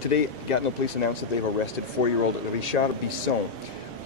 Today, Gatineau police announced that they've arrested four-year-old Richard Bisson.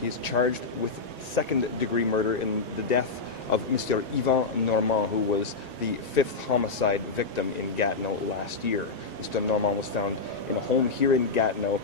He is charged with second-degree murder in the death of Mr. Yvan Normand, who was the fifth homicide victim in Gatineau last year. Mr. Normand was found in a home here in Gatineau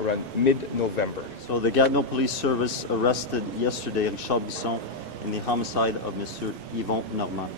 around mid-November. So the Gatineau Police Service arrested yesterday Richard Bisson in the homicide of Mr. Yvon Normand.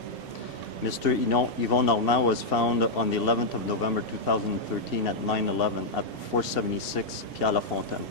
Mr. Yvon Normand was found on the 11th of November 2013 at 9-11 at 476 Pierre Lafontaine.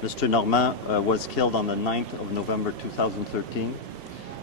Mr. Normand uh, was killed on the 9th of November 2013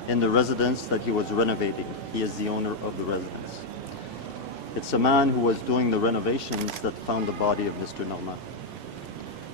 in the residence that he was renovating. He is the owner of the residence. It's a man who was doing the renovations that found the body of Mr. Normand.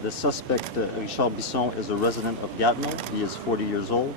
The suspect, uh, Richard Bisson, is a resident of Gatineau. He is 40 years old.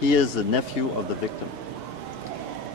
He is the nephew of the victim.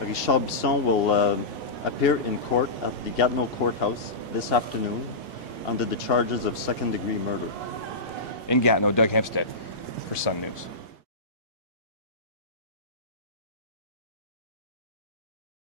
Richard Bisson will uh, appear in court at the Gatineau courthouse this afternoon under the charges of second degree murder. In Gatineau, Doug Hempstead for Sun News.